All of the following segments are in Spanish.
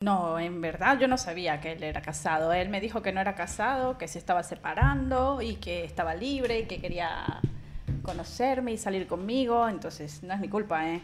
No, en verdad yo no sabía que él era casado. Él me dijo que no era casado, que se estaba separando y que estaba libre y que quería conocerme y salir conmigo. Entonces, no es mi culpa, ¿eh?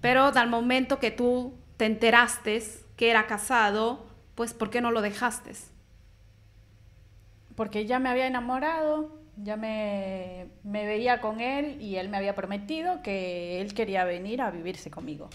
Pero al momento que tú te enteraste que era casado, pues ¿por qué no lo dejaste? Porque ya me había enamorado, ya me, me veía con él y él me había prometido que él quería venir a vivirse conmigo.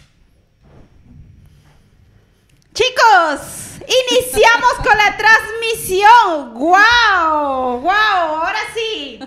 Chicos, iniciamos con la transmisión. ¡Wow! ¡Wow! Ahora sí.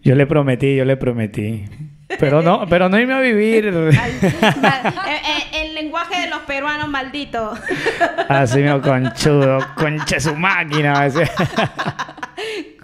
Yo le prometí, yo le prometí. Pero no, pero no irme a vivir. el, lenguaje de los peruanos maldito. Así me conchudo, conche su máquina.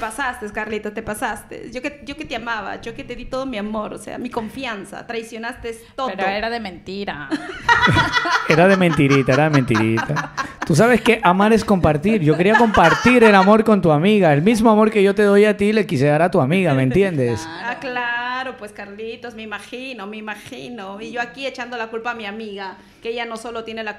Pasaste, Carlito, te pasaste. Yo que, yo que te amaba, yo que te di todo mi amor, o sea, mi confianza. Traicionaste todo. Pero era de mentira. Era de mentirita, era de mentirita. Tú sabes que amar es compartir. Yo quería compartir el amor con tu amiga. El mismo amor que yo te doy a ti le quise dar a tu amiga, ¿me entiendes? Ah, claro, pues Carlitos, me imagino, me imagino. Y yo aquí echando la culpa a mi amiga, que ella no solo tiene la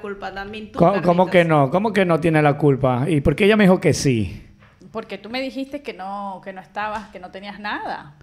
culpa, también tú. ¿Cómo, que no? ¿Cómo que no tiene la culpa? ¿Y por qué ella me dijo que sí? Porque tú me dijiste que no, que no estabas, que no tenías nada.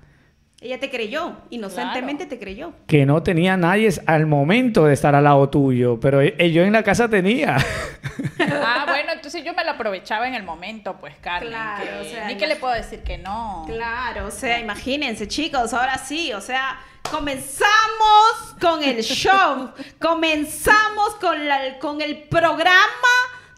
Ella te creyó, inocentemente te creyó. Que no tenía nadie al momento de estar al lado tuyo, pero e, e, yo en la casa tenía. ah, bueno, entonces yo me lo aprovechaba en el momento, pues, Carmen. Claro, o sea, ni que le puedo decir que no. Claro, o sea, imagínense, chicos, ahora sí, o sea, comenzamos con el show, comenzamos con, la, con el programa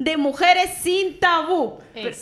de Mujeres sin Tabú.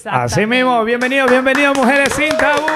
Así mismo, bienvenido, bienvenido Mujeres sin Tabú.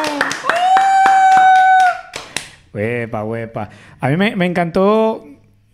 Huepa, huepa. A mí me, encantó,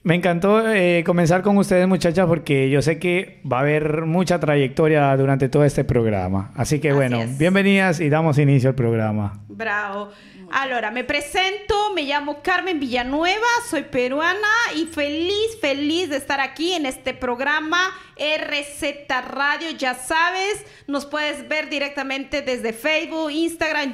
me encantó eh, comenzar con ustedes, muchachas, porque yo sé que va a haber mucha trayectoria durante todo este programa. Así que bueno, bienvenidas y damos inicio al programa. Bravo. Ahora, me presento, me llamo Carmen Villanueva, soy peruana y feliz, feliz de estar aquí en este programa RZ Radio. Ya sabes, nos puedes ver directamente desde Facebook, Instagram,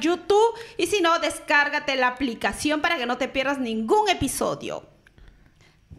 YouTube y si no, descárgate la aplicación para que no te pierdas ningún episodio.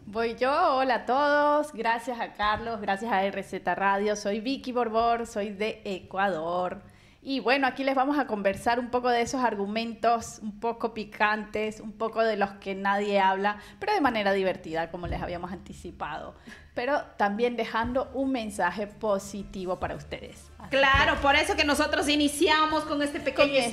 Voy yo, hola a todos, gracias a Carlos, gracias a RZ Radio, soy Vicky Borbor, soy de Ecuador. Y bueno, aquí les vamos a conversar un poco de esos argumentos un poco picantes, un poco de los que nadie habla, pero de manera divertida, como les habíamos anticipado. Pero también dejando un mensaje positivo para ustedes. Claro, por eso que nosotros iniciamos con este pequeño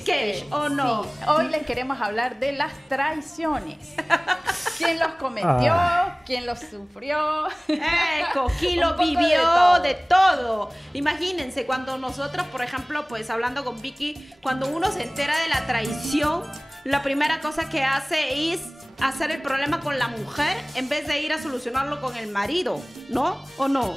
sketch, ¿o no? Hoy les queremos hablar de las traiciones. ¿Quién los cometió? Ah. ¿Quién los sufrió? Eco, ¿quién lo vivió? De todo. Imagínense cuando nosotros, por ejemplo, pues hablando con Vicky, cuando uno se entera de la traición, la primera cosa que hace es hacer el problema con la mujer en vez de ir a solucionarlo con el marido, ¿no? ¿O no?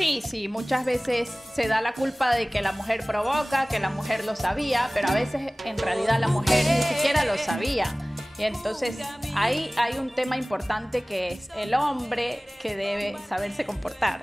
Sí, sí, muchas veces se da la culpa de que la mujer provoca, que la mujer lo sabía, pero a veces en realidad la mujer ni siquiera lo sabía. Y entonces ahí hay un tema importante que es el hombre que debe saberse comportar.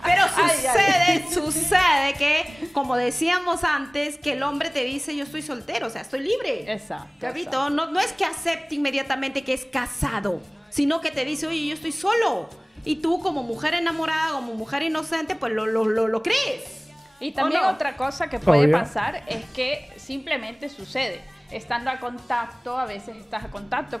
Pero sucede, sucede que, como decíamos antes, que el hombre te dice yo estoy soltero, o sea, estoy libre. Exacto. No, no es que acepte inmediatamente que es casado, sino que te dice, oye, yo estoy solo. Y tú como mujer enamorada, como mujer inocente, pues lo, lo, lo, crees. Y también otra cosa que puede pasar es que simplemente sucede. Estando a contacto, a veces estás a contacto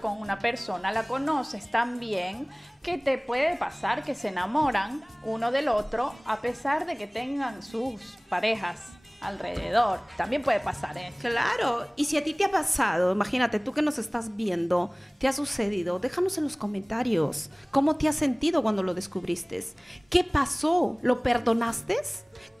con una persona, la conoces tan bien que te puede pasar que se enamoran uno del otro a pesar de que tengan sus parejas alrededor. También puede pasar, ¿eh? Claro, y si a ti te ha pasado, imagínate, tú que nos estás viendo, te ha sucedido, déjanos en los comentarios cómo te has sentido cuando lo descubriste. ¿Qué pasó? ¿Lo perdonaste?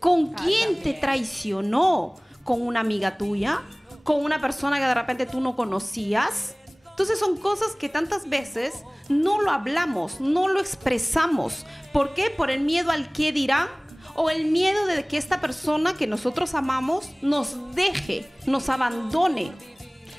¿Con ah, quién te traicionó? ¿Con una amiga tuya? con una persona que de repente tú no conocías. Entonces son cosas que tantas veces no lo hablamos, no lo expresamos. ¿Por qué? Por el miedo al qué dirá o el miedo de que esta persona que nosotros amamos nos deje, nos abandone.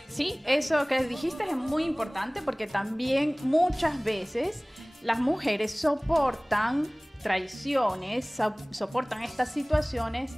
Sí, eso que dijiste es muy importante porque también muchas veces las mujeres soportan traiciones, soportan estas situaciones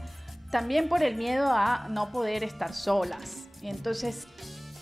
también por el miedo a no poder estar solas. Y entonces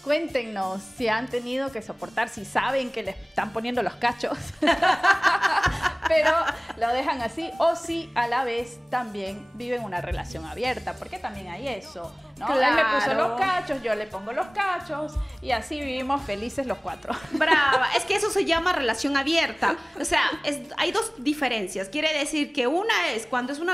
Cuéntenos si han tenido que soportar, si saben que les están poniendo los cachos, pero lo dejan así, o si a la vez también viven una relación abierta, porque también hay eso. ¿no? Él me puso los cachos, yo le pongo los cachos, y así vivimos felices los cuatro. Brava, es que eso se llama relación abierta. O sea, es- hay dos diferencias. Quiere decir que una es cuando es una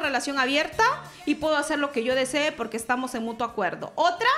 relación abierta y puedo hacer lo que yo desee porque estamos en mutuo acuerdo. Otra,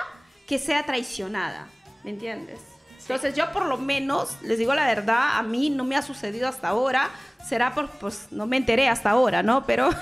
que sea traicionada. ¿Me entiendes? Entonces yo por lo menos, les digo la verdad, a mí no me ha sucedido hasta ahora. Será por, pues no me enteré hasta ahora, ¿no? Pero...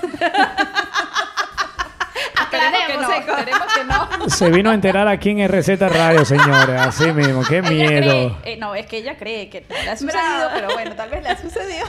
Esperemos que no, Aclaremos, esperemos que no. Se vino a enterar aquí en RZ Radio, señores. Así mismo, qué Ella miedo. cree- eh, no, es que ella cree que no le ha sucedido, pero bueno, tal vez le ha sucedido.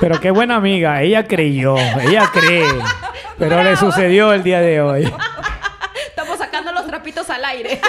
Pero qué buena amiga, ella creyó, ella cree. Pero le sucedió el día de hoy. Estamos sacando los trapitos al aire.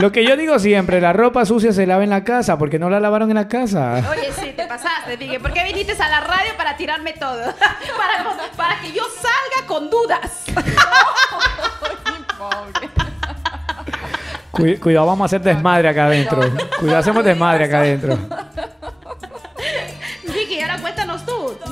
Lo que yo digo siempre, la ropa sucia se lava en la casa, porque no la lavaron en la casa. Oye, sí, te pasaste, dije, ¿por qué viniste a la radio para tirarme todo? para, para que yo salga con dudas. Cuidado, vamos a hacer desmadre acá adentro. Cuidado, hacemos desmadre acá adentro.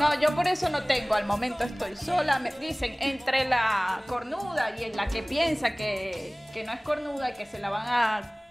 No, yo por eso no tengo, al momento estoy sola. Me dicen, entre la cornuda y la que piensa que, que no es cornuda y que se la van a...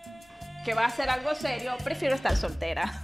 que va a hacer algo serio, prefiero estar soltera.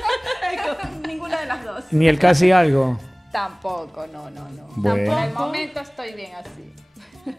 Ninguna de las dos. Ni el casi algo. Tampoco, no, no, no. Bueno. Por el momento estoy bien así.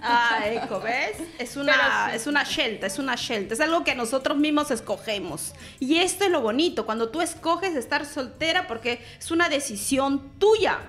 Ah, Eco, ¿ves? Es una, sí. es una shelta, es una shelta. Es algo que nosotros mismos escogemos. Y esto es lo bonito, cuando tú escoges estar soltera porque es una decisión tuya.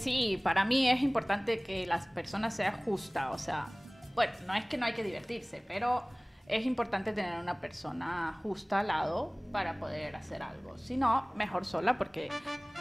Sí, para mí es importante que las personas sean justas, o sea, bueno, no es que no hay que divertirse, pero es importante tener una persona justa al lado para poder hacer algo. Si no, mejor sola porque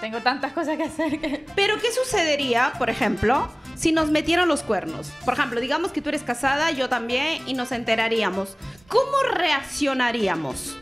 tengo tantas cosas que hacer que... Pero ¿qué sucedería, por ejemplo, si nos metieran los cuernos? Por ejemplo, digamos que tú eres casada, yo también, y nos enteraríamos. ¿Cómo reaccionaríamos?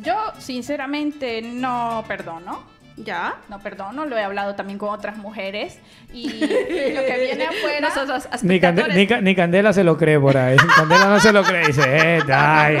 Yo, sinceramente, no perdono. ¿Ya? No perdono, lo he hablado también con otras mujeres y lo que viene afuera... Nosotros, Ni, Cande- espectadores, ni Ca- ni Candela se lo cree por ahí. Candela no se lo cree. Dice, eh, dai.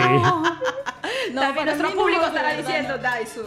No, también nuestro no, público estará diciendo, no. Daisu.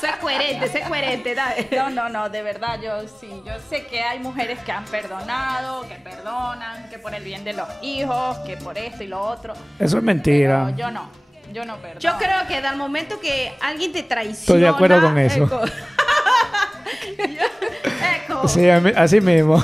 sé coherente, sé coherente, dai. No, no, no, de verdad, yo sí, yo sé que hay mujeres que han perdonado, que perdonan, que por el bien de los hijos, que por esto y lo otro. Eso es mentira. Pero yo no, yo no perdono. Yo creo que al momento que alguien te traiciona... Estoy de acuerdo con eso. Eco. Eco. Sí, así mismo.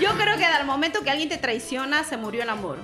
Yo creo que al momento que alguien te traiciona, se murió el amor.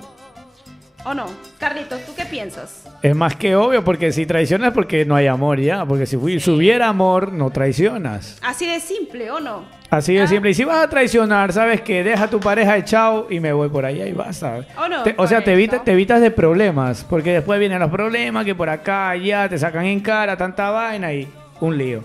¿O no? Carlitos, ¿tú qué piensas? Es más que obvio, porque si traicionas, porque no hay amor ya. Porque si, hubiera amor, no traicionas. Así de simple, ¿o no? Así de simple. Y si vas a traicionar, sabes que deja a tu pareja echado y me voy por allá y basta. ¿O no? Te- o sea, te, eso. evita- te evitas de problemas. Porque después vienen los problemas que por acá, allá, te sacan en cara tanta vaina y un lío.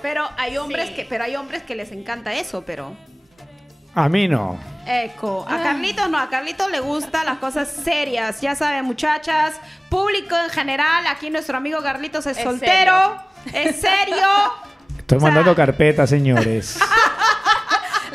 Pero hay hombres Sí. que, pero hay hombres que les encanta eso, pero. A mí no. Eco. A Carlitos no, a Carlitos le gustan las cosas serias. Ya saben, muchachas, público en general, aquí nuestro amigo Carlitos es, Es soltero, es serio. Estoy O sea- mandando carpetas, señores.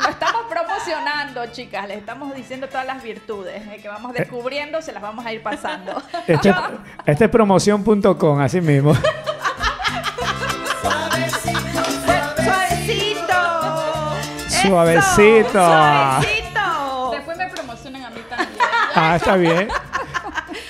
Lo estamos promocionando, chicas, les estamos diciendo todas las virtudes eh, que vamos descubriendo, se las vamos a ir pasando. Este, este es promoción.com, así mismo. Suavecito. Suavecito. Después me promocionan a mí también. Ah, está bien.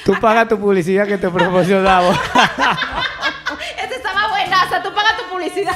Tú pagas tu publicidad que te promocionamos. Este estaba buenaza, tú pagas tu publicidad.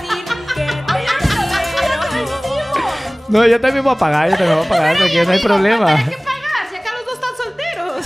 No, yo también voy a pagar, yo también voy a pagar, porque no hay problema. Hay que pagar, si acá los dos están solteros.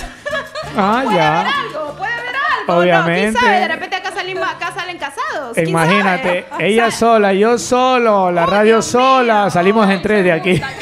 Ah, puede haber ya. algo, puede haber algo. Obviamente. No, ¿quién sabe? De repente acá, salimos, acá salen casados. ¿quién Imagínate, sabe? ella O sea, sola, yo solo, la ¡Oh, radio Dios sola, mío! salimos en tres de aquí. Acá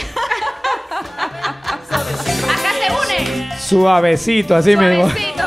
se une. Suavecito, así mismo. Suavecito.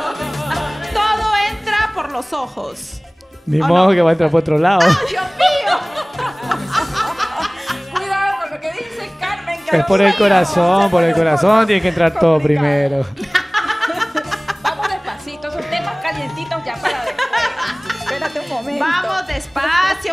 Todo entra por los ojos. Ni ¿O modo no? que va a entrar por otro lado. Dios mío. Cuidado con lo que dice Carmen. que Es por el corazón, por el corazón tiene que entrar todo primero.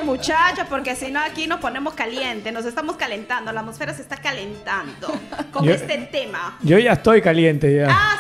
Muchachos, porque si no aquí nos ponemos caliente, nos estamos calentando, la atmósfera se está calentando con Yo- este tema. Yo ya estoy caliente ya. Ah,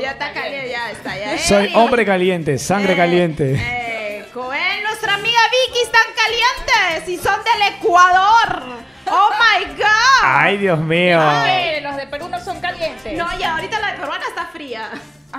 ya está caliente, ya está. Ya. Soy Ey. hombre caliente, sangre Eh, caliente. eh, Coel, nuestra amiga Vicky están calientes y son del Ecuador. Oh my God. Ay, Dios mío. Ay, los de Perú no son calientes. No, ya ahorita la peruana está fría.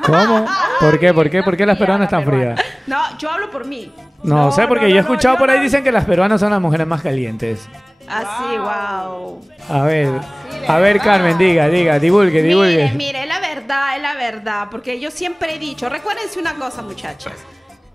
¿Cómo? ¿Por qué? ¿Por qué? ¿Por qué las peruanas están frías? No, yo hablo por mí. No, No, sé, porque no, yo he escuchado por ahí no. dicen que las peruanas son las mujeres más calientes. Así, wow. A ver, de a ver. Carmen, diga, diga, divulgue, divulgue. Mire, mire, es la verdad, es la verdad. Porque yo siempre he dicho, recuérdense una cosa, muchachos.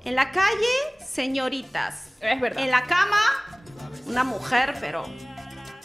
En la calle, señoritas. Es verdad. En la cama, una mujer, pero.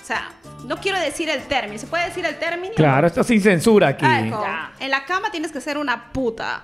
O sea, no quiero decir el término. ¿Se puede decir el término? Claro, esto sin censura aquí. En la cama tienes que ser una puta.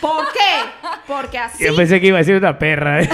¿Por qué? Porque así. Yo pensé que iba a decir una perra. ¿eh?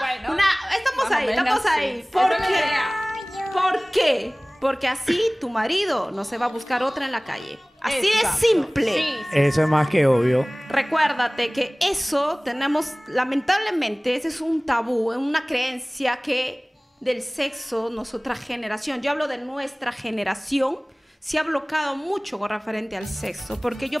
Bueno, Una, estamos ahí, estamos ahí. ¿Por es qué? ¿Por qué? Porque así tu marido no se va a buscar otra en la calle. Así de Exacto. simple. Sí, sí. Eso es más que obvio. Recuérdate que eso tenemos, lamentablemente, ese es un tabú, una creencia que del sexo, nuestra generación, yo hablo de nuestra generación, se ha bloqueado mucho con referente al sexo. Porque yo,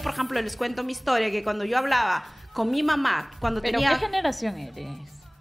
por ejemplo, les cuento mi historia, que cuando yo hablaba con mi mamá, cuando ¿Pero tenía... qué generación eres?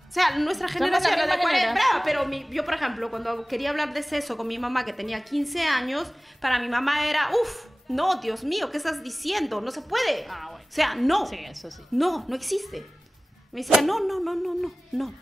O sea, nuestra generación, la la de misma 40, generación. brava, pero mi- yo, por ejemplo, cuando quería hablar de sexo con mi mamá, que tenía 15 años, para mi mamá era, uff, no, Dios mío, ¿qué estás diciendo? No se puede. Ah, bueno. O sea, no. Sí, eso sí. No, no existe. Me decía, no, no, no, no, no, no.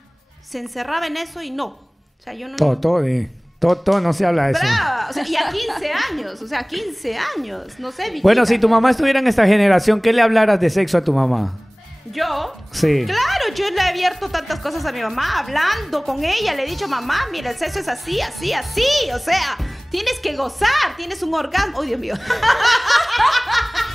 Se encerraba en eso y no. O sea, yo no... Todo, todo, eh. todo, todo no se habla de eso. Brava. O sea, y a 15 años, o sea, 15 años, no sé, Viquita. Bueno, si tu mamá estuviera en esta generación, ¿qué le hablaras de sexo a tu mamá? Yo, Sí. Claro, yo le he abierto tantas cosas a mi mamá, hablando con ella, le he dicho, mamá, mira, el sexo es así, así, así, o sea, tienes que gozar, tienes un orgasmo. ¡Ay, Dios mío!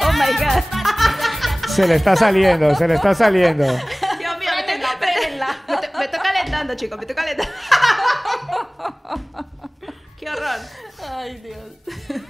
oh my God. Se le está saliendo, se le está saliendo. Dios mío, Préndenla, préndenla. me estoy- me estoy calentando, chicos, me estoy calentando. Qué horror. Ay, Dios.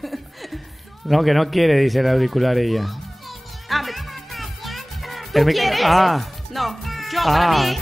No, que no quiere, dice el auricular ella. Ah, me- El ¿Tú mic- quieres? Ah, No, yo Ah. para mí.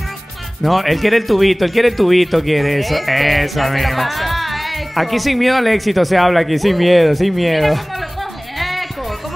no, él quiere el tubito, él quiere el tubito, quiere eso. Este, Eso, amigo. Ah. Aquí sin miedo al éxito se habla, aquí sin miedo, sin miedo.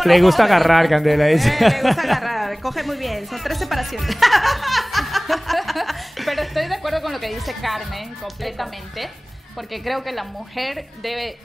¿Cómo Le gusta coge? agarrar, Candela, dice. Eh, le gusta agarrar, coge muy bien, son tres separaciones. Pero estoy de acuerdo con lo que dice Carmen completamente, porque creo que la mujer debe,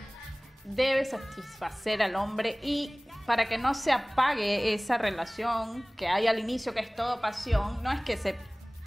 debe satisfacer al hombre y para que no se apague esa relación que hay al inicio, que es todo pasión, no es que se,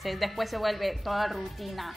se- después se vuelve toda rutina.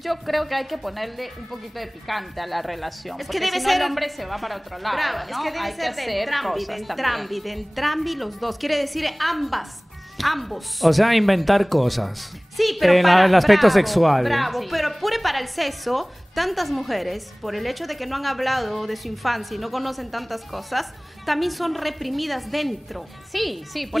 Yo creo que hay que ponerle un poquito de picante a la relación. Es que porque debe si no, ser- el hombre se va para otro lado. Bravo, ¿no? es que debe hay ser de hacer entrambi, cosas de entrambi, de entrambi los dos. Quiere decir ambas, ambos. O sea, inventar cosas. Sí, pero En para, el aspecto bravo, sexual. Bravo, Sí. pero pure para el sexo, tantas mujeres, por el hecho de que no han hablado de su infancia y no conocen tantas cosas, también son reprimidas dentro. Sí, sí, por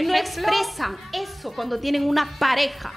y no ejemplo. expresan eso cuando tienen una pareja.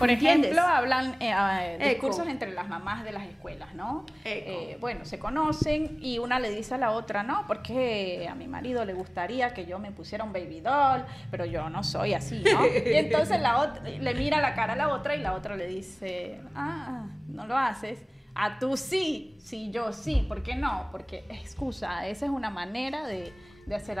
Por ¿Entiendes? ejemplo, hablan eh, eh, Eco. discursos entre las mamás de las escuelas, ¿no? Eh, bueno, se conocen y una le dice a la otra, no, porque a mi marido le gustaría que yo me pusiera un baby doll, pero yo no soy así, ¿no? Y entonces la otra le mira la cara a la otra y la otra le dice, ah, no lo haces. A tú sí, sí, yo sí, ¿por qué no? Porque excusa, esa es una manera de, de hacer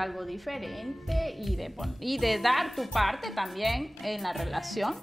algo diferente y de, pon- y de dar tu parte también en la relación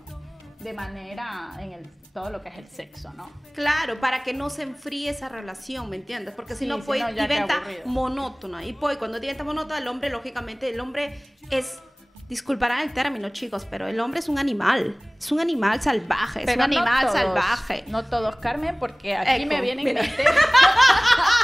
de manera en el, todo lo que es el sexo, ¿no? Claro, para que no se enfríe esa relación, ¿me entiendes? Porque si Sí, no, pues diventa monótona. Y pues cuando diventa monótona, el hombre, lógicamente, el hombre es, disculparán el término, chicos, pero el hombre es un animal. Es un animal salvaje, es Pero un no animal todos, salvaje. No todos, Carmen, porque aquí Eco, me vienen mira.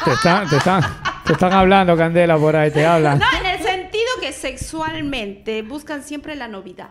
Te están, te están, te están hablando, Candela, por ahí, te hablan. No, en el sentido que sexualmente buscan siempre la novedad.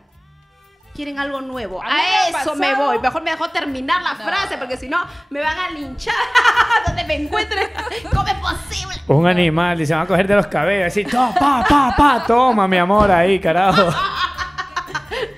Quieren algo nuevo. A eso me voy. Mejor me dejó terminar la No. frase porque si no me van a linchar donde me encuentren. ¿Cómo es posible? Un animal, dice, va a coger de los cabellos, así, pa, pa, pa, toma, mi amor, ahí, carajo.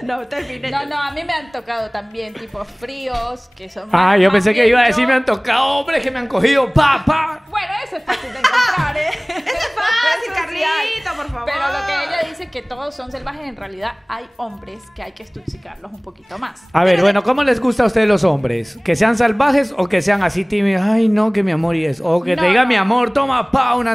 No, terminé. No, no, a mí me han tocado también tipos fríos, que son Ah, más- yo pensé que iba a decir, me han tocado hombres que me han cogido, pa, pa. Bueno, eso es fácil de encontrar, ¿eh? Es fácil. Carlito, por favor. Pero lo que ella dice que todos son salvajes, en realidad hay hombres que hay que estudiarlos un poquito más. A ver, bueno, ¿cómo les gusta a ustedes los hombres? ¿Que sean salvajes o que sean así tímidos? Ay, no, que mi amor y es. O que No, te diga no. mi amor, toma, pa, una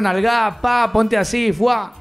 nalgada, pa, ponte así, fuá.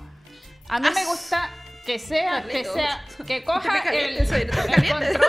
A mí me gusta que sea, que sea, que coja me el, no control.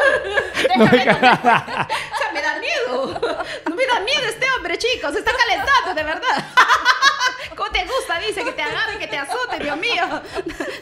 No me. O sea, me da miedo. No me da miedo este hombre, chicos. Se está calentando, de verdad. ¿Cómo te gusta? Dice que te agarre, que te azote, Dios mío.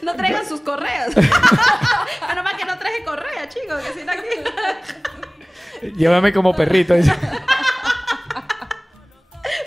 No traigan sus correas. Menos mal que no traje correa, chicos, que si no aquí. Llévame como perrito. dice.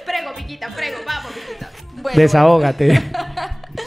Prego, Piquita, prego, vamos, Piquita. Bueno, Desahógate.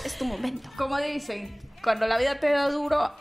Es tu momento. como dicen, cuando la vida te da duro,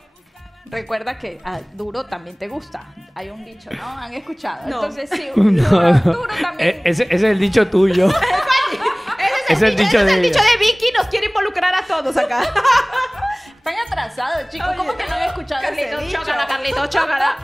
recuerda que ah, duro también te gusta. Hay un dicho, ¿no? ¿Han escuchado? No. Entonces sí, duro, no. duro también. E- Ese, ese es el dicho tuyo. Ese Es el dicho ese de es el dicho de Vicky. Nos quiere involucrar a todos acá. Están atrasados, chicos. Oye, ¿Cómo que no han escuchado ese Carlitos, dicho? chócala, Carlitos, chócala.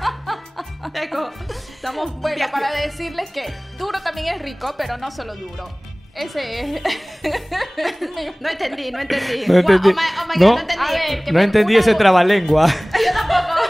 Eco, estamos Bueno, viaje- para decirles que duro también es rico, pero no solo duro. Ese es. No entendí, no entendí. No entendí. Wow, oh my- oh my God, No. no entendí. Ver, No me- entendí ese trabalengua. Yo tampoco.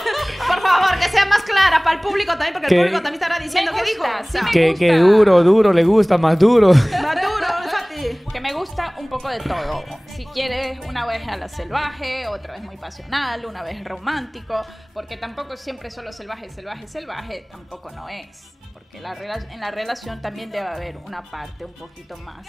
Por favor, que sea más clara para el público también, porque Que- el público también estará diciendo Me que dijo. sí Que, duro, duro, le gusta, más duro. Maduro, Fati. Que me gusta un poco de todo. Si quieres, una vez a la salvaje, otra vez muy pasional, una vez romántico, porque tampoco siempre solo salvaje, salvaje, salvaje, tampoco no es. Porque la en la relación también debe haber una parte un poquito más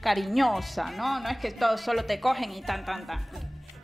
cariñosa, ¿no? No es que todos solo te cogen y tan, tan, tan.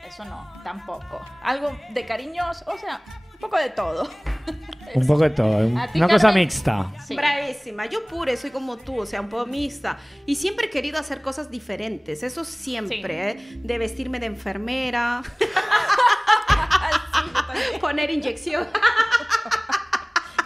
Eso no, tampoco. Algo de cariñoso, o sea, un poco de todo. Un poco de todo. Una cosa Carmen. mixta. Sí. Bravísima. Yo pure, soy como tú, o sea, un poco mixta. Y siempre he querido hacer cosas diferentes. Eso siempre, ¿eh? De vestirme de enfermera. Poner inyección.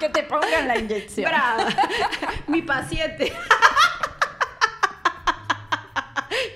Que te pongan la inyección. Brava. Mi paciente.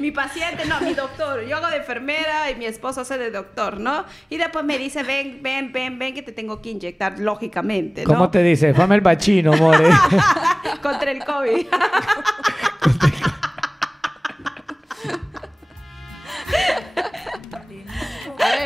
Mi paciente, no, mi doctor. Yo hago de enfermera y mi esposo hace de doctor, ¿no? Y después me dice, ven, ven, ven, ven, que te tengo que inyectar, lógicamente, ¿no? ¿Cómo te dice? Fame el bachino, more. Contra el COVID.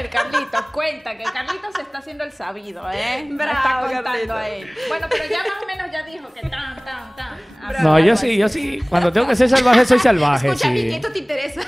Ver, Carlitos, cuenta que Carlitos se está haciendo el sabido, ¿eh? Bravo, está contando a él. Bueno, pero ya más o menos ya dijo que tan, tan, tan. No, yo sí, yo sí. Cuando tengo que ser salvaje, soy salvaje. Escucha, Vicky, Sí. esto te interesa.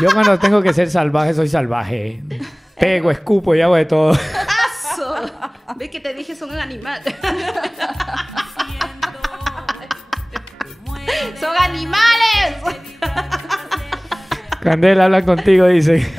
Yo cuando tengo que ser salvaje, soy salvaje. Pego, escupo y hago de todo. Aso. Ve que te dije son un animal. son animales. Candela habla contigo, dice.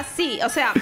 Así. O sea,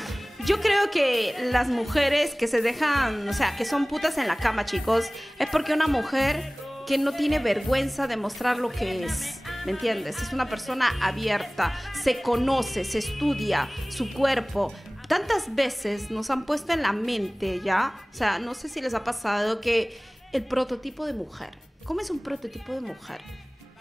yo creo que las mujeres que se dejan, o sea, que son putas en la cama, chicos, es porque una mujer que no tiene vergüenza de mostrar lo que es. ¿Me entiendes? Es una persona abierta, se conoce, se estudia su cuerpo. Tantas veces nos han puesto en la mente ya, o sea, no sé si les ha pasado que el prototipo de mujer. ¿Cómo es un prototipo de mujer?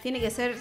Tiene que ser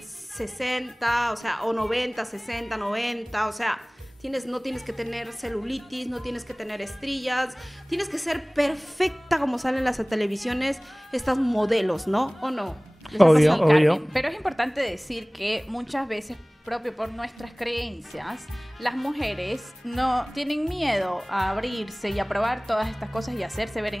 60, o sea, o 90, 60, 90, o sea, tienes, no tienes que tener celulitis, no tienes que tener estrías, tienes que ser perfecta como salen las televisiones estas modelos, ¿no? ¿O no? ¿Les ha Obvio, obvio. Pero es importante decir que muchas veces propio por nuestras creencias, las mujeres no tienen miedo a abrirse y a probar todas estas cosas y hacerse ver en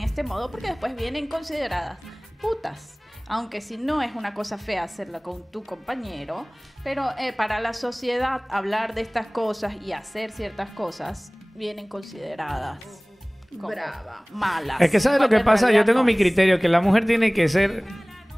este modo porque después vienen consideradas putas. Aunque si no es una cosa fea hacerla con tu compañero, pero eh, para la sociedad hablar de estas cosas y hacer ciertas cosas vienen consideradas como Brava. malas. Es que ¿sabes lo que pasa? Yo tengo no mi criterio, que la mujer tiene que ser,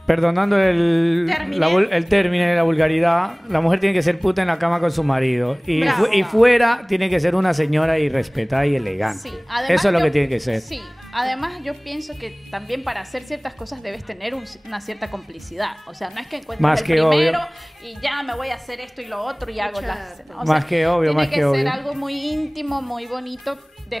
perdonando el, la término de la vulgaridad, la mujer tiene que ser puta en la cama con su marido. Y, Bravo. fu- y fuera tiene que ser una señora y respetada y elegante. Sí, además Eso es lo yo- que tiene que ser. Sí, además yo pienso que también para hacer ciertas cosas debes tener un- una cierta complicidad. O sea, no es que encuentres Más el que obvio. primero y ya me voy a hacer esto y lo otro y hago las... ¿no? O Más que obvio, tiene más que, que ser algo muy íntimo, muy bonito de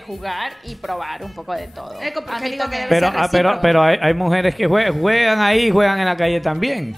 jugar y probar un poco de todo. Eco, porque A mí digo que también- debe Pero, ser ah, pero, pero hay, hay mujeres que jue- juegan ahí y juegan en la calle también.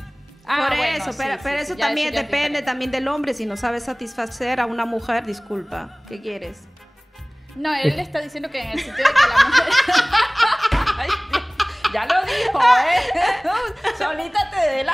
Ah, Por bueno, eso, sí, pero, sí, pero sí, eso también depende diferente. también del hombre. Si no sabes satisfacer a una mujer, disculpa. ¿Qué quieres? No, él le está diciendo que en el sentido de que la mujer... Ay, ya lo dijo, ¿eh? Solita te de la.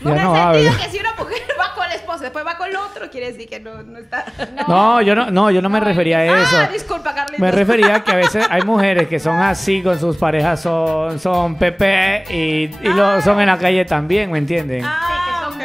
No hablo. sentido que si una mujer va con el esposo, después va con el otro, quiere decir que no, no está. No, yo no, no, yo no me refería a eso. Ah, disculpa, Carlitos. Me refería a que a veces hay mujeres que son así con sus parejas, son, son Pepe y, y lo son en la calle también, ¿me entienden? Ah.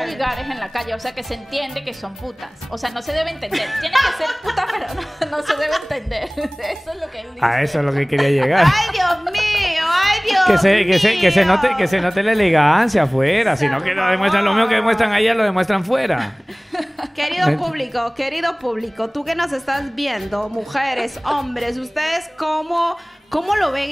Vulgares en la calle, o sea que se entiende que son putas. O sea, no se debe entender. Tiene que ser puta, pero no, no se debe entender. Eso es lo que él dice. A eso es lo que quería llegar. Ay, Dios mío, ay, Dios Que se, que, se, que, se mío. note, que se note la elegancia afuera, sino que lo demuestran lo mismo que demuestran allá, lo demuestran fuera. Querido público, querido público, tú que nos estás viendo, mujeres, hombres, ustedes cómo, cómo lo ven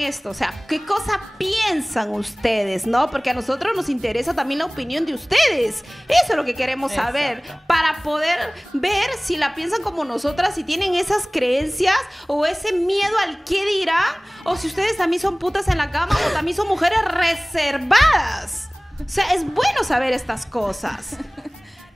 esto, o sea, qué cosa piensan ustedes, ¿no? Porque a nosotros nos interesa también la opinión de ustedes. Eso es lo que queremos saber para poder ver si la piensan como nosotras, si tienen esas creencias o ese miedo al qué dirá, o si ustedes también son putas en la cama o también son mujeres reservadas. O sea, es bueno saber estas cosas.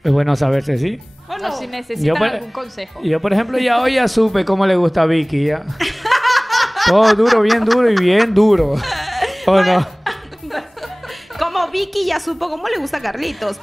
Es bueno saberse, ¿sí? ¿O O no? si necesitan Yo algún consejo. yo, por ejemplo, ya hoy ya supe cómo le gusta a Vicky, ya. Todo duro, bien duro y bien duro. ¿O no? Como Vicky ya supo cómo le gusta a Carlitos.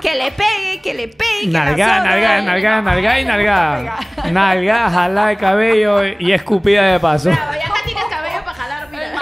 Que le pegue, que le pegue. Nalga, nalga, nalga, nalga y nalga. Nalga, jala el cabello y escupida de paso. Bravo, ya acá tienes cabello para jalar, mira.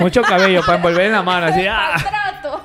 Mucho cabello para envolver en la mano, así. ah. Maltrato.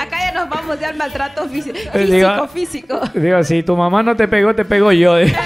Acá ya nos vamos ya al maltrato físico, físico, Eh, diga- físico. Digo, si tu mamá no te pegó, te pego yo. Yo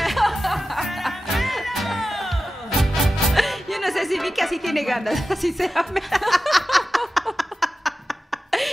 ganas, sinceramente.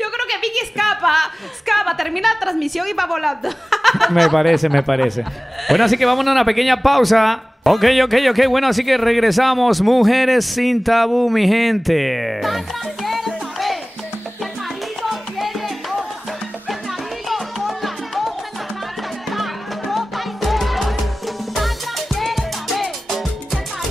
Yo creo que Vicky escapa, escapa, termina la transmisión y va volando. Me parece, me parece. Bueno, así que vamos a una pequeña pausa. Ok, ok, ok. Bueno, así que regresamos. Mujeres sin tabú, mi gente.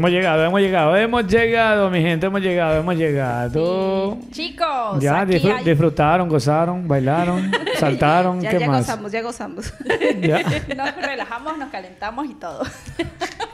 Hemos llegado, hemos llegado, hemos llegado, mi gente, hemos llegado, hemos llegado. Chicos, Ya aquí disfr- hay- disfrutaron, gozaron, bailaron, saltaron, Ya, ¿qué ya más? gozamos, ya gozamos. Ya. nos relajamos, nos calentamos y todo.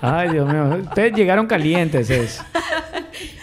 Ay, Dios mío, ustedes llegaron calientes, es.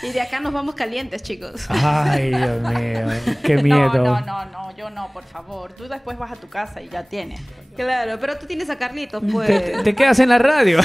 Y de acá nos vamos calientes, chicos. Ay, Dios mío, qué miedo. No, no, no, no, yo no, por favor. Tú después vas a tu casa y ya tienes. Claro, pero tú tienes a Carlitos, pues. te- te quedas en la radio.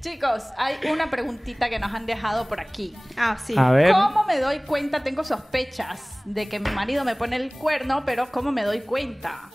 Chicos, hay una preguntita que nos han dejado por aquí. Ah, sí. A ver. ¿Cómo me doy cuenta? Tengo sospechas de que mi marido me pone el cuerno, pero ¿cómo me doy cuenta?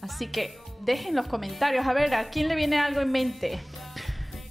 Así que dejen los comentarios. A ver, ¿a quién le viene algo en mente?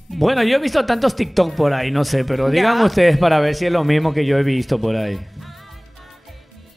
Bueno, yo he visto tantos TikTok por ahí, no sé, pero digan ustedes para ver si es lo mismo que yo he visto por ahí.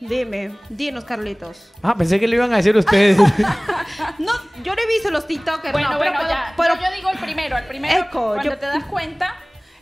Dime, dinos, Carlitos. Ah, pensé que lo iban a decir ustedes. No, yo no he visto los TikTokers. Bueno, no, pero bueno, ya. pero- Yo, yo digo el primero. El primero, Eco, cuando yo- te das cuenta,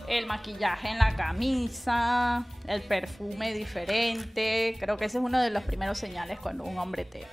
el maquillaje en la camisa, el perfume diferente. Creo que ese es uno de los primeros señales cuando un hombre te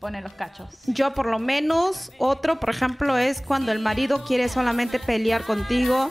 pone los cachos. Yo por lo menos, otro, por ejemplo, es cuando el marido quiere solamente pelear contigo,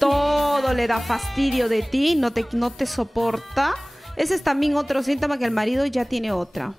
todo le da fastidio de ti, no te, no te soporta. Ese es también otro síntoma que el marido ya tiene otra.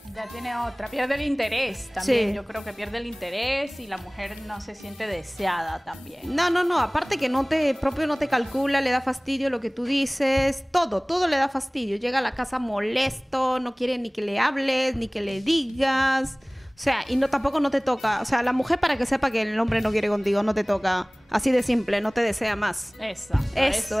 Ya tiene otra, pierde el interés también. Sí. Yo creo que pierde el interés y la mujer no se siente deseada también. No, no, no, aparte que no te, propio no te calcula, le da fastidio lo que tú dices, todo, todo le da fastidio. Llega a la casa molesto, no quiere ni que le hables, ni que le digas. O sea, y no tampoco no te toca. O sea, la mujer para que sepa que el hombre no quiere contigo, no te toca. Así de simple, no te desea más. Esa. Esto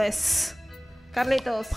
es. Carlitos,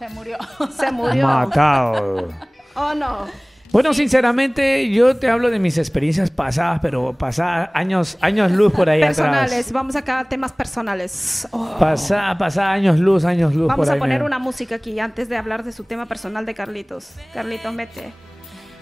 Se murió. se murió. Matado. Oh, no. Bueno, sinceramente, yo te hablo de mis experiencias pasadas, pero pasadas años, años luz por ahí Personales, atrás. vamos acá a temas personales. Oh. Pasada, pasada años luz, años luz Vamos por a ahí. poner mira. una música aquí antes de hablar de su tema personal de Carlitos. Carlitos, mete.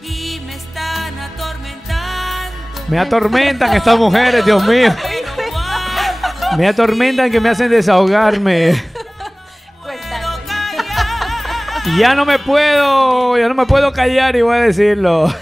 y me están atormentando. Me atormentan estas mujeres, Dios mío. Me atormentan que me hacen desahogarme. Ya no me puedo, ya no me puedo callar y voy a decirlo.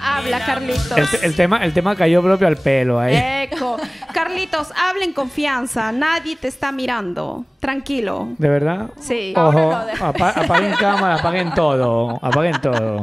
Habla, Carlitos. El, el tema, el tema cayó propio al pelo ahí. Eco. Carlitos, habla en confianza. Nadie te está mirando. Tranquilo. ¿De verdad? Sí. Ojo, apa- apaguen cámara, apaguen todo, apaguen todo.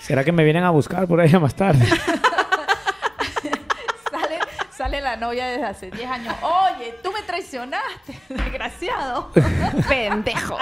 ¿Será que me vienen a buscar por ahí más tarde? Sale, sale la novia desde hace 10 años. Oye, tú me traicionaste, desgraciado. Pendejo.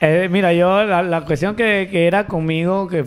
Eh, mira, yo la, la cuestión que, que era conmigo, que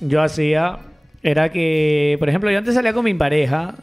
yo hacía, era que, por ejemplo, yo antes salía con mi pareja,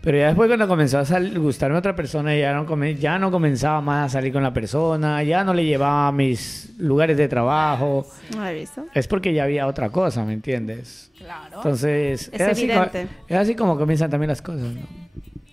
pero ya después cuando comenzó a sal- gustarme otra persona, ya no, come- ya no comenzaba más a salir con la persona, ya no le llevaba a mis lugares de trabajo. ¿No has visto? Es porque ya había otra cosa, ¿me entiendes? Claro. Entonces, Es evidente. es así como comienzan también las cosas, ¿no?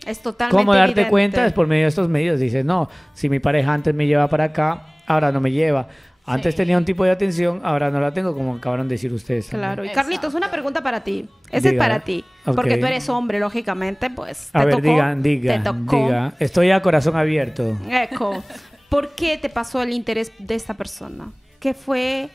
Es totalmente ¿Cómo darte evidente. cuenta? Es por medio de estos medios. Dices, no, si mi pareja antes me lleva para acá, ahora no me lleva. Antes Sí. tenía un tipo de atención, ahora no la tengo, como acabaron de decir ustedes. también. Claro. Y Exacto. Carlitos, una pregunta para ti. Esa es Diga. para ti. Porque tú eres hombre, lógicamente, pues. Te A ver, tocó, digan, diga, Te tocó. diga. Estoy a corazón abierto. Eco. ¿Por qué te pasó el interés de esta persona? ¿Qué fue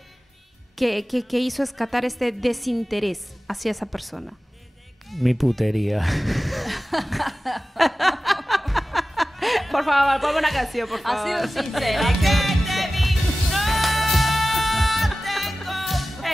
que, que- que hizo escatar este desinterés hacia esa persona? Mi putería. Por favor, ponme una canción, por Ha favor. sido sincera.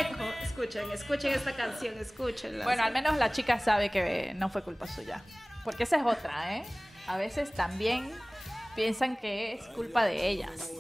Eco, escuchen, escuchen esta canción, escúchenla. Bueno, al menos la chica sabe que no fue culpa suya. Porque esa es otra, ¿eh? A veces también piensan que es culpa de ellas.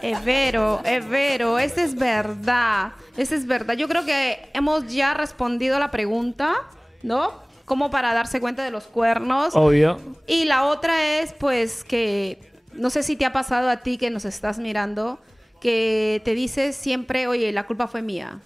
Es vero, es vero, esa es verdad, esa es verdad. Yo creo que hemos ya respondido la pregunta, ¿no? Como para darse cuenta de los cuernos. Obvio. Y la otra es, pues, que no sé si te ha pasado a ti que nos estás mirando, que te dices siempre, oye, la culpa fue mía.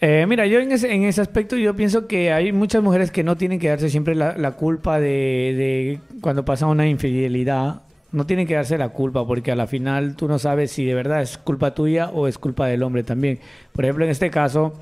Eh, mira, yo en ese, en ese aspecto yo pienso que hay muchas mujeres que no tienen que darse siempre la, la culpa de, de cuando pasa una infidelidad. No tienen que darse la culpa porque a la final tú no sabes si de verdad es culpa tuya o es culpa del hombre también. Por ejemplo, en este caso,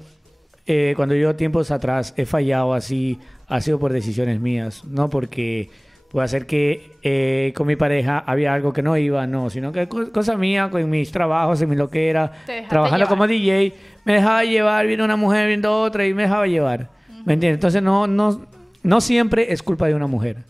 eh, cuando yo tiempos atrás he fallado así, ha sido por decisiones mías, no porque puede ser que eh, con mi pareja había algo que no iba, no, sino que co- cosa mía, con mis trabajos, en mi loquera, trabajando llevar. como DJ, me dejaba llevar, viene una mujer, viendo otra y me dejaba llevar. ¿Me entiendes? Entonces no, no, no siempre es culpa de una mujer.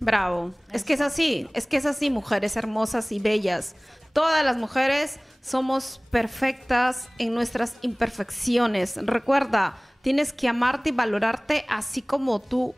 Bravo. Es que es así, es que es así, mujeres hermosas y bellas. Todas las mujeres somos perfectas en nuestras imperfecciones. Recuerda, tienes que amarte y valorarte así como tú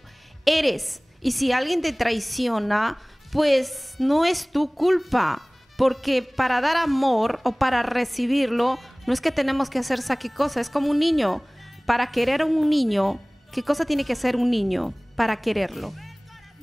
eres. Y si alguien te traiciona, pues no es tu culpa. Porque para dar amor o para recibirlo, no es que tenemos que hacer saque cosa, es como un niño. Para querer a un niño, ¿qué cosa tiene que hacer un niño para quererlo?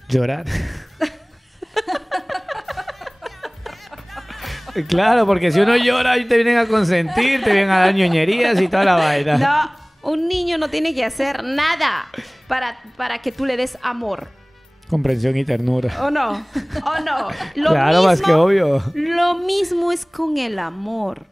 Llorar. claro, porque si uno llora y te vienen a consentir, te vienen a dar ñoñerías y toda la vaina. No, un niño no tiene que hacer nada para, para que tú le des amor. Comprensión y ternura. ¿O no? ¿O no? Lo Claro, más que obvio. Lo mismo es con el amor.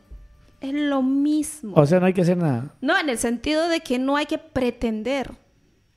Es lo mismo. O sea, no hay que hacer nada. no, en el sentido de que no hay que pretender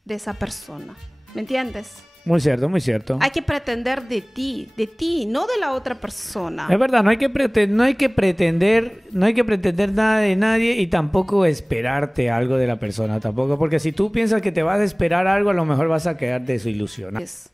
de esa persona. ¿Me entiendes? Muy cierto, muy cierto. Hay que pretender de ti, de ti, no de la otra persona. Es verdad, no hay que prete- no hay que pretender, no hay que pretender nada de nadie y tampoco esperarte algo de la persona tampoco, porque si tú piensas que te vas a esperar algo, a lo mejor vas a quedar desilusionado. Es-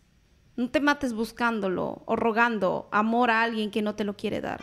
No te mates buscándolo o rogando amor a alguien que no te lo quiere dar.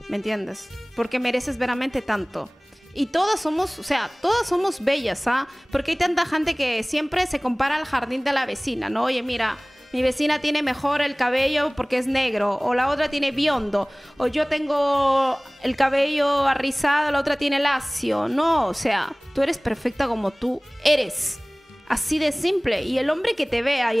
¿Me entiendes? Porque mereces veramente tanto. Y todas somos, o sea, todas somos bellas, ¿ah? Porque hay tanta gente que siempre se compara al jardín de la vecina, ¿no? Oye, mira, mi vecina tiene mejor el cabello porque es negro, o la otra tiene biondo, o yo tengo el cabello arrizado, la otra tiene lacio. No, o sea, tú eres perfecta como tú eres. Así de simple. Y el hombre que te vea y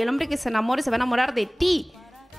el hombre que se enamore se va a enamorar de ti.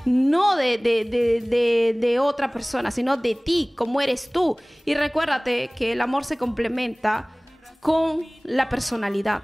No de, de, de, de, otra persona, sino de ti, como eres tú. Y recuérdate que el amor se complementa con la personalidad.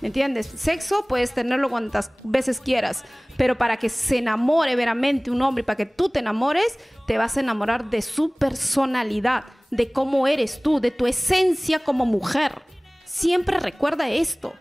¿Me entiendes? Sexo puedes tenerlo cuantas veces quieras, pero para que se enamore veramente un hombre, para que tú te enamores, te vas a enamorar de su personalidad, de cómo eres tú, de tu esencia como mujer. Siempre recuerda esto.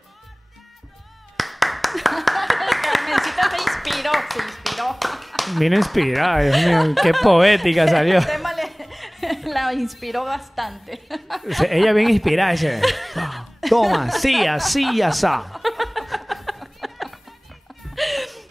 Carmencita se inspiró, inspiró. Vino inspirada, Dios mío, qué poética salió. El tema le- la inspiró bastante. Se- Ella bien inspirada, dice, toma, sí, así, asá.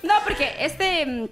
No, porque este, mm,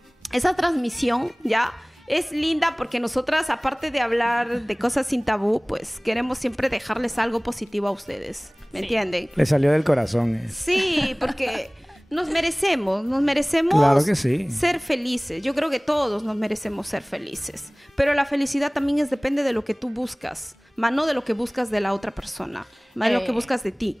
esa transmisión ya es linda porque nosotras, aparte de hablar de cosas sin tabú, pues queremos siempre dejarles algo positivo a ustedes. ¿Me Sí. entienden? Le salió del corazón. eh. Sí, porque nos merecemos, nos merecemos Claro que sí. ser felices. Yo creo que todos nos merecemos ser felices. Pero la felicidad también es depende de lo que tú buscas, más no de lo que buscas de la otra persona, más de lo que Eh, buscas de ti.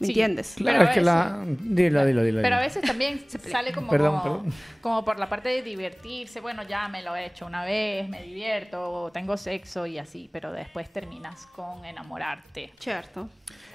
¿Me sí. entiendes? Pero Claro, a es que la... Dilo, dilo, dilo. Pero a veces también sale como, Perdón, como, perdón. como por la parte de divertirse. Bueno, ya me lo he hecho una vez, me divierto, tengo sexo y así, pero después terminas con enamorarte. Cierto.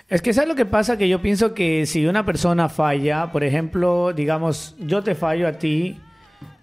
Es que ¿sabes lo que pasa? Que yo pienso que si una persona falla, por ejemplo, digamos, yo te fallo a ti,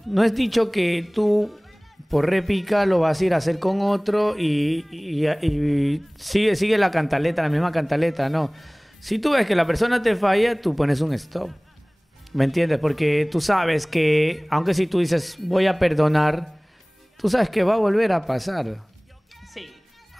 no es dicho que tú por réplica lo vas a ir a hacer con otro y, sigue, sigue la cantaleta, la misma cantaleta, no. Si tú ves que la persona te falla, tú pones un stop. ¿Me entiendes? Porque tú sabes que, aunque si tú dices voy a perdonar, tú sabes que va a volver a pasar.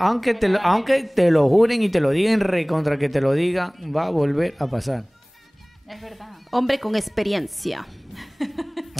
Aunque te, lo, aunque te lo juren y te lo digan recontra que te lo digan, va a volver a pasar. Es verdad. Hombre con experiencia.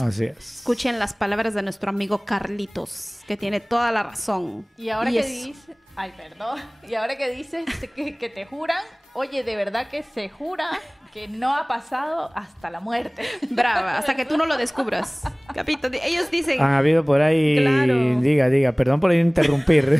Así es. Escuchen las palabras de nuestro amigo Carlitos, que tiene toda la razón. Y ahora Y que eso. dices, ay, perdón, y ahora que dices que, que te juran, oye, de verdad que se jura que no ha pasado hasta la muerte. Brava, hasta que tú no lo descubras. Capito, ellos dicen, Han habido por ahí. Claro. Diga, diga, perdón por interrumpir.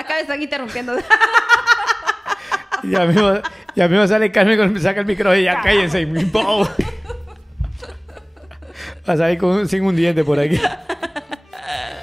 Acá me están interrumpiendo. ya, mismo, ya mismo sale Carmen cuando me saca el micrófono y ya cállense. Vas a ir con, sin un diente por aquí.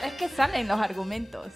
Es que salen los argumentos.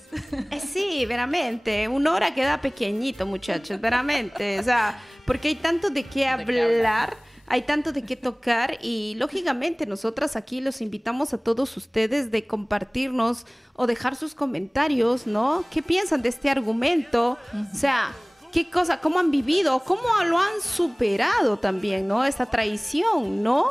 Eh, sí, veramente. Una hora queda pequeñito, muchachos, veramente. O sea, porque hay tanto de qué qué hablar, hay tanto de qué tocar y lógicamente nosotras aquí los invitamos a todos ustedes de compartirnos o dejar sus comentarios, ¿no? ¿Qué piensan de este argumento? O sea, ¿qué cosa, cómo han vivido, cómo lo han superado también, ¿no? Esta traición, ¿no?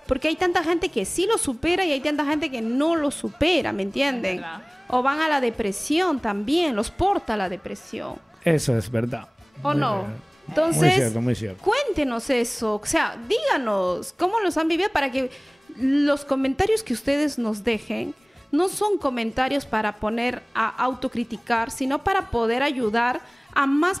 Porque hay tanta gente que sí lo supera y hay tanta gente que no lo supera, ¿me entienden? O van a la depresión también, los porta la depresión. Eso es verdad. ¿O Muy no? verdad. Entonces, Muy cierto, muy cierto. cuéntenos eso. O sea, díganos cómo los han vivido para que los comentarios que ustedes nos dejen no son comentarios para poner a autocriticar, sino para poder ayudar a más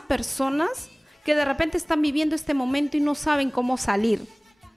personas que de repente están viviendo este momento y no saben cómo salir.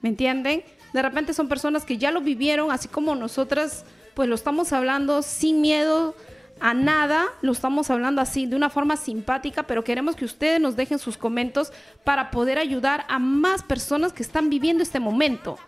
¿Me entienden? De repente son personas que ya lo vivieron, así como nosotras, pues lo estamos hablando sin miedo a nada, lo estamos hablando así de una forma simpática, pero queremos que ustedes nos dejen sus comentarios para poder ayudar a más personas que están viviendo este momento.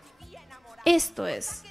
Esto es.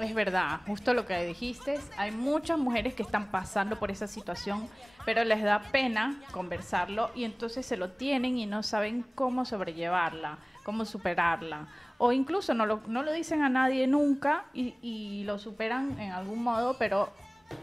Es verdad, justo lo que dijiste. Hay muchas mujeres que están pasando por esa situación, pero les da pena conversarlo y entonces se lo tienen y no saben cómo sobrellevarla, cómo superarla. O incluso no lo, dicen a nadie nunca y lo superan en algún modo, pero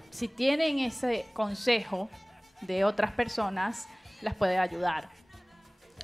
si tienen ese consejo de otras personas, las puede ayudar.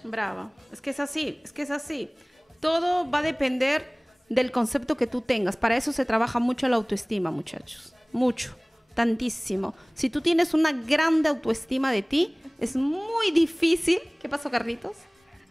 Brava. Es que es así, es que es así. Todo va a depender del concepto que tú tengas. Para eso se trabaja mucho la autoestima, muchachos. Mucho. Tantísimo. Si tú tienes una grande autoestima de ti, es muy difícil. ¿Qué pasó, Carlitos?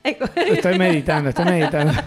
Estoy meditando, estoy meditando.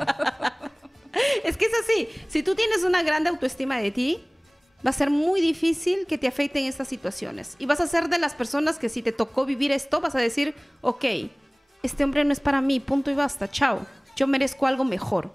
Es que es así. Si tú tienes una grande autoestima de ti, va a ser muy difícil que te afecten estas situaciones. Y vas a ser de las personas que si te tocó vivir esto, vas a decir, ok, este hombre no es para mí, punto y basta, chao. Yo merezco algo mejor.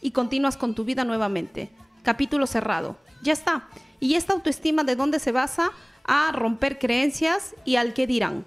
Y continúas con tu vida nuevamente. Capítulo cerrado. Ya está. Y esta autoestima de dónde se basa a romper creencias y al qué dirán.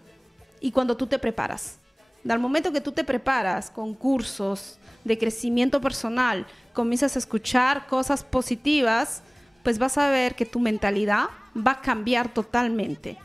Y cuando tú te preparas. Al momento que tú te preparas con cursos de crecimiento personal, comienzas a escuchar cosas positivas, pues vas a ver que tu mentalidad va a cambiar totalmente.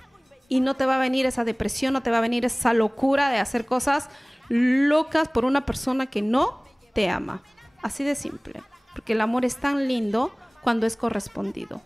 Y no te va a venir esa depresión, no te va a venir esa locura de hacer cosas locas por una persona que no te ama. Así de simple. Porque el amor es tan lindo cuando es correspondido.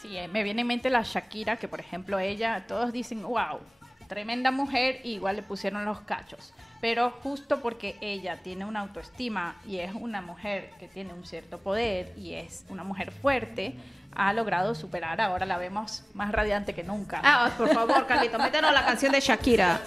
Sí, eh, me viene en mente la Shakira, que por ejemplo ella, todos dicen, wow, tremenda mujer, y igual le pusieron los cachos. Pero justo porque ella tiene una autoestima y es una mujer que tiene un cierto poder y es una mujer fuerte, ha logrado superar. Ahora la vemos más radiante que nunca. Ah, por favor, Carlito, métenos la canción de Shakira.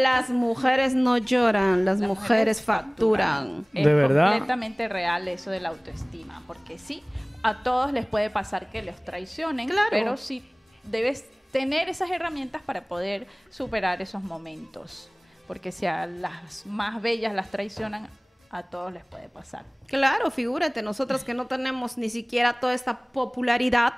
Las mujeres no lloran, las, Las mujeres facturan. Es ¿De verdad? completamente real eso de la autoestima, porque sí, a todos les puede pasar que los traicionen, Claro. pero sí debes tener esas herramientas para poder superar esos momentos, porque si a las más bellas las traicionan, a todos les puede pasar. Claro, figúrate, nosotras que no tenemos ni siquiera toda esta popularidad,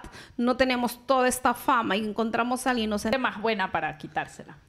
no tenemos toda esta fama y encontramos a alguien, Es más buena para quitársela.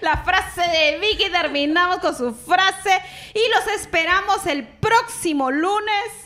La frase de Vicky, terminamos con su frase y los esperamos el próximo lunes.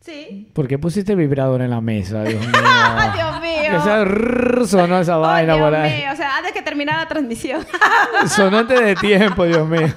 Sí. ¿Por qué pusiste vibrador en la mesa, Dios mío? ¡Ay, Dios mío! Rrr, sonó esa Ay, vaina Dios por ahí. mío, O sea, antes que terminar la transmisión. Sonó antes de tiempo, Dios mío.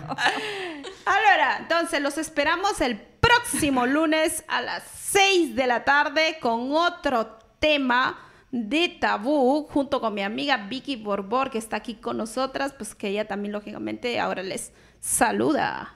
Ahora, entonces los esperamos el próximo lunes a las 6 de la tarde con otro tema de tabú junto con mi amiga Vicky Borbor que está aquí con nosotras, pues que ella también lógicamente ahora les saluda.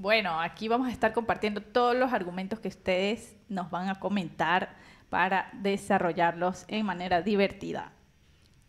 Bueno, aquí vamos a estar compartiendo todos los argumentos que ustedes nos van a comentar para desarrollarlos en manera divertida.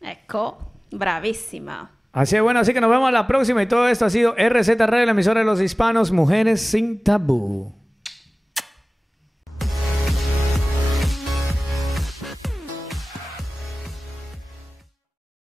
Eco, bravísima. Así es, bueno, así que nos vemos la próxima y todo esto ha sido RZ Radio, la emisora de los hispanos, Mujeres sin Tabú.